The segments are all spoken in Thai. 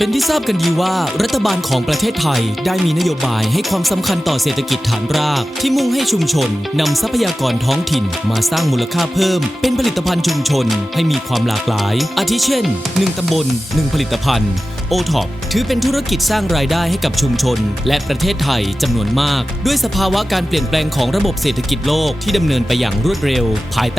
เป็นที่ทราบกันดีว่ารัฐบาลของประเทศไทยได้มีนโยบายให้ความสำคัญต่อเศรษฐกิจฐานราก ที่มุ่งให้ชุมชนนำทรัพยากรท้องถิ่น มาสร้างมูลค่าเพิ่ม เป็นผลิตภัณฑ์ชุมชน ให้มีความหลากหลาย อาทิเช่น 1ตำบล 1 ผลิตภัณฑ์ โอท็อปถือเป็นธุรกิจสร้างรายได้ให้กับชุมชน และประเทศไทยจำนวนมาก ด้วยสภาวะการเปลี่ยนแปลงของระบบเศรษฐกิจโลกที่ดำเนินไปอย่างรวดเร็ว ภายใ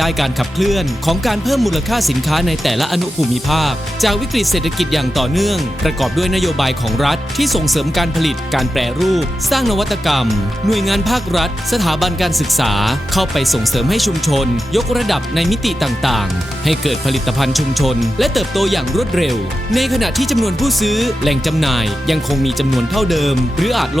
ต้การขับเคลื่อนของการเพิ่มมูลค่าสินค้าในแต่ละอนุภูมิภาค จากวิกฤตเศรษฐกิจอย่างต่อเนื่อง ประกอบด้วยนโยบายของรัฐ ที่ส่งเสริมการผลิต การแปรรูป สร้างนวัตกรรม หน่วยงานภาครัฐ สถาบันการศึกษา เข้าไปส่งเสริมให้ชุมชน ยกระดับในมิติต่างๆ ให้เกิดผลิตภัณฑ์ชุมชน และเติบโตอย่างรวดเร็ว ในขณะที่จำนวนผู้ซื้อ แหล่งจำหน่าย ยังคงมีจำนวนเท่าเดิม หรืออาจล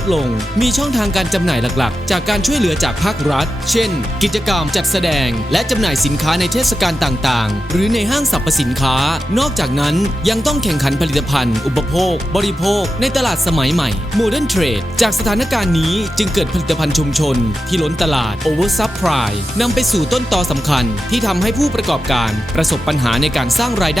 ดลง มีช่องทางการจำหน่ายหลักๆ จากการช่วยเหลือจากภาครัฐ เช่น กิจกรรมจัดแสดง และจำหน่ายสินค้าในเทศกาลต่างๆ หรือในห้างสรรพสินค้า นอกจากนั้นยังต้องแข่งขันผลิตภัณฑ์ อุปโภค บริโภค ในตลาดสมัยใหม่ Modern Trade จากสถานการณ์นี้จึงเกิดผลิตภัณฑ์ชุมชน ที่ล้นตลาด Over Supply นำไปสู่ต้นตอสำคัญ ที่ทำให้ผู้ประกอบการประสบปัญหาในการสร้างรายไ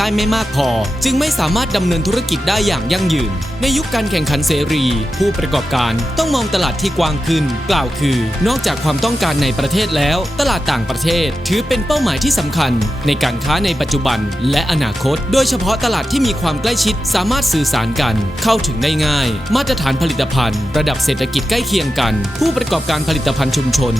ด้ไม่มากพอ จึงไม่สามารถดำเนินธุรกิจได้อย่างยั่งยืน ในยุคการแข่งขันเสรี ผู้ประกอบการต้องมองตลาดที่กว้างขึ้น กล่าวคือ นอกจากความต้องการในประเทศแล้ว ตลาดต่างประเทศ ถือเป็นเป้าหมายที่สำคัญ ในการค้าในปัจจุบัน และอนาคต โดยเฉพาะตลาดที่มีความใกล้ชิดสามารถสื่อสารกัน เข้าถึงได้ง่าย มาตรฐานผลิตภัณฑ์ ระดับเศรษฐกิจใกล้เคียงกัน ผู้ประกอบการผลิตภัณฑ์ชุมชน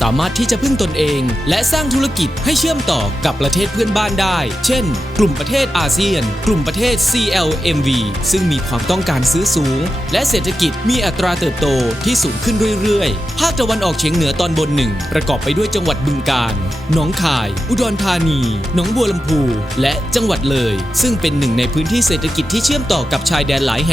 สามารถที่จะพึ่งตนเอง และสร้างธุรกิจให้เชื่อมต่อกับประเทศเพื่อนบ้านได้ เช่น กลุ่มประเทศอาเซียน กลุ่มประเทศ CLMV ซึ่งมีความต้องการซื้อสูง และเศรษฐกิจมีอัตราเติบโตที่สูงขึ้นเรื่อยๆ ภาคตะวันออกเฉียงเหนือตอนบนหนึ่งประกอบไปด้วยจังหวัดบึงกาฬ หนองคาย อุดรธานี หนองบัวลำพู และจังหวัดเลย ซึ่งเป็นหนึ่งในพื้นที่เศรษฐกิจที่เชื่อมต่อกับชายแดนหลายแ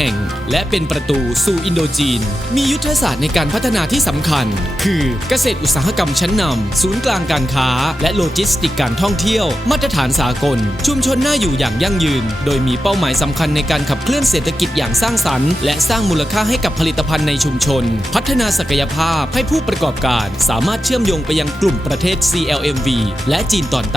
ห่ง และเป็นประตูสู่อินโดจีน มียุทธศาสตร์ในการพัฒนาที่สำคัญ คือเกษตรอุตสาหกรรมชั้นนำศูนย์กลางการค้า และโลจิสติกการท่องเที่ยว มาตรฐานสากล ชุมชนน่าอยู่อย่างยั่งยืน โดยมีเป้าหมายสำคัญในการขับเคลื่อนเศรษฐกิจอย่างสร้างสรรค์ และสร้างมูลค่าให้กับผลิตภัณฑ์ในชุมชน พัฒนาศักยภาพให้ผู้ประกอบการ สามารถเชื่อมโยงไปยังกลุ่มประเทศ CLMV และจีนตอนใ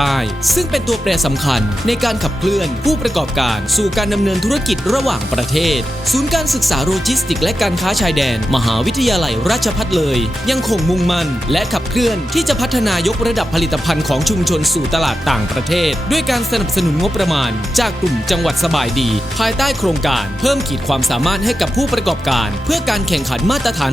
ต้ ซึ่งเป็นตัวแปรสำคัญในการขับเคลื่อนผู้ประกอบการสู่การดำเนินธุรกิจระหว่างประเทศ ศูนย์การศึกษาโลจิสติก และการค้าชายแดน มหาวิทยาลัยราชภัฏเลย ยังคงมุ่งมั่น และขับเคลื่อนที่จะพัฒนายกระดับผลิตภัณฑ์ของชุมชนสู่ตลาดต่างประเทศ ด้วยการสนับสนุนงบประมาณ จากกลุ่มจังหวัดสบายดี ภายใต้โครงการเพิ่มขีดความสามารถให้กับผู้ประกอบการ เพื่อการแข่งขันมาตรฐาน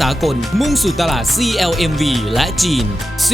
สากล มุ่งสู่ตลาด CLMV และจีน C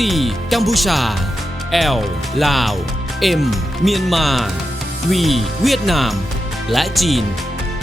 กัมพูชา L ลาว M เมียนมา V เวียดนาม และจีน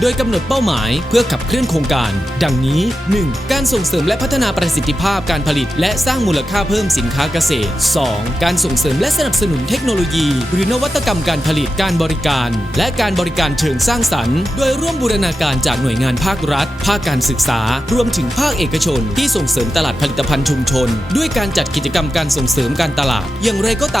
โดยกำหนดเป้าหมายเพื่อขับเคลื่อนโครงการ ดังนี้ 1. การส่งเสริมและพัฒนาประสิทธิภาพการผลิต และสร้างมูลค่าเพิ่มสินค้าเกษตร 2. การส่งเสริมและสนับสนุนเทคโนโลยี หรือนวัตกรรมการผลิตการบริการ และการบริการเชิงสร้างสรรค์ โดยร่วมบูรณาการจากหน่วยงานภาครัฐ ภาคการศึกษา รวมถึงภาคเอกชน ที่ส่งเสริมตลาดผลิตภัณฑ์ชุมชน ด้วยการจัดกิจกรรมการส่งเสริมการตลาด อย่างไรก็ต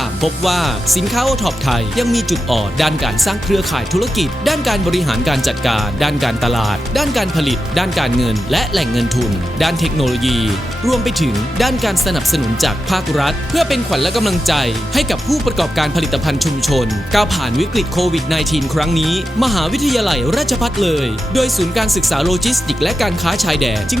าม พบว่าสินค้าโอท็อปไทยยังมีจุดอ่อนด้านการสร้างเครือข่ายธุรกิจ ด้านการบริหารการจัดการด้านการตลาด ด้านการผลิต ด้านการเงิน และแหล่งเงินทุน ด้านเทคโนโลยี รวมไปถึงด้านการสนับสนุนจากภาครัฐ เพื่อเป็นขวัญและกำลังใจ ให้กับผู้ประกอบการผลิตภัณฑ์ชุมชนก้าวผ่านวิกฤตโควิด -19 ครั้งนี้ มหาวิทยาลัยราชภัฏเลย โดยศูนย์การศึกษาโลจิสติก และการค้าชายแดนจึง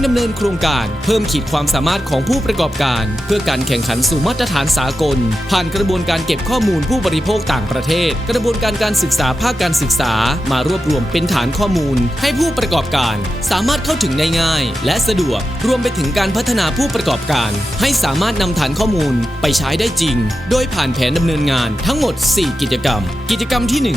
ดำเนินโครงการเพิ่มขีดความสามารถของผู้ประกอบการ เพื่อการแข่งขันสู่มาตรฐานสากล ผ่านกระบวนการเก็บข้อมูลผู้บริโภคต่างประเทศ กระบวนการการศึกษาภาคการศึกษา มารวบรวมเป็นฐานข้ออมูล ให้ผู้ประกอบการ สามารถเข้าถึงได้ง่าย และสะดวกรวมไปถึงการพัฒนาผู้ประกอบการ ให้สามารถนำฐานข้อมูลไปใช้ได้จริง โดยผ่านแผนดำเนินงานทั้งหมด 4 กิจกรรม กิจกรรมที่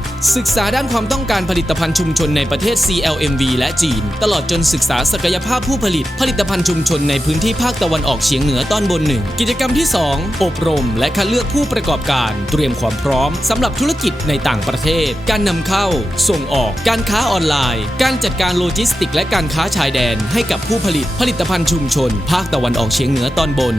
1 ศึกษาด้านความต้องการผลิตภัณฑ์ชุมชนในประเทศ CLMV และจีน ตลอดจนศึกษาศักยภาพผู้ผลิต ผลิตภัณฑ์ชุมชนในพื้นที่ภาคตะวันออกเฉียงเหนือตอนบนหนึ่งกิจกรรมที่ 2 อบรม และคัดเลือกผู้ประกอบการ เตรียมความพร้อมสำหรับธุรกิจในต่างประเทศ การนำเข้า ส่งออกการค้าออนไลน์ การจัดการโลจิสติกและการค้าชายแดน ให้กับผู้ผลิตผลิตภัณฑ์ชุมชน ภาคตะวันออกเฉียงเหนือตอนบน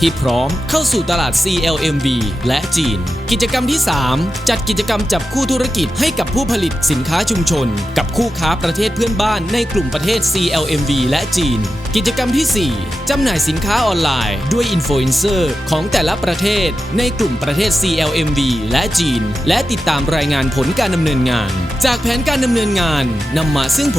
ที่พร้อมเข้าสู่ตลาด CLMV และจีน กิจกรรมที่ 3 จัดกิจกรรมจับคู่ธุรกิจให้กับผู้ผลิตสินค้าชุมชน กับคู่ค้าประเทศเพื่อนบ้านในกลุ่มประเทศ CLMV และจีน กิจกรรมที่ 4 จำหน่ายสินค้าออนไลน์ ด้วยอินฟลูเอนเซอร์ของแต่ละประเทศ ในกลุ่มประเทศ CLMV และจีน และติดตามรายงานผลการดำเนินงาน จากแผนการดำเนินงานนำมาซึ่งผ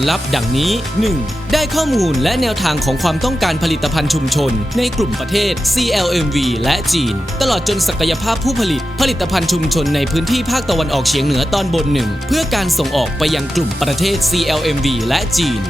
ลลัพธ์ดังนี้ 1. ได้ข้อมูลและแนวทางของความต้องการผลิตภัณฑ์ชุมชน ในกลุ่มประเทศ CLMV และจีน ตลอดจนศักยภาพผู้ผลิต ผลิตภัณฑ์ชุมชนในพื้นที่ภาคตะวันออกเฉียงเหนือตอนบนหนึ่งเพื่อการส่งออกไปยังกลุ่มประเทศ CLMV และจีน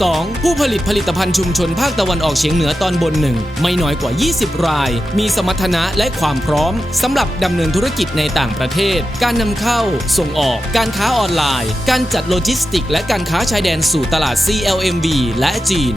2. ผู้ผลิตผลิตภัณฑ์ชุมชนภาคตะวันออกเฉียงเหนือตอนบนหนึ่งไม่น้อยกว่า 20 ราย มีสมรรถนะและความพร้อมสำหรับดำเนินธุรกิจในต่างประเทศ การนำเข้า ส่งออก การค้าออนไลน์ การจัดโลจิสติก และการค้าชายแดนสู่ตลาด CLMV และจีน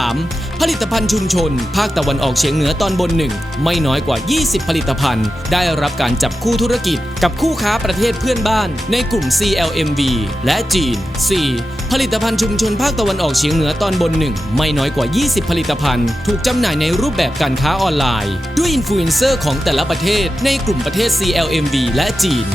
3. ผลิตภัณฑ์ชุมชน ภาคตะวันออกเฉียงเหนือตอนบนหนึ่งไม่น้อยกว่า 20 ผลิตภัณฑ์ ได้รับการจับคู่ธุรกิจ กับคู่ค้าประเทศเพื่อนบ้าน ในกลุ่ม CLMV และจีน 4. ผลิตภัณฑ์ชุมชนภาคตะวันออกเฉียงเหนือตอนบนหนึ่งไม่น้อยกว่า 20 ผลิตภัณฑ์ ถูกจำหน่ายในรูปแบบการค้าออนไลน์ ด้วยอินฟลูเอนเซอร์ของแต่ละประเทศ ในกลุ่มประเทศ CLMV และจีน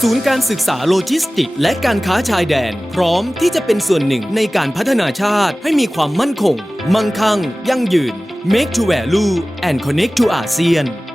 ศูนย์การศึกษาโลจิสติก และการค้าชายแดน พร้อมที่จะเป็นส่วนหนึ่งในการพัฒนาชาติให้มีความมั่นคง มั่งคั่งยั่งยืน Make to Value and Connect to ASEAN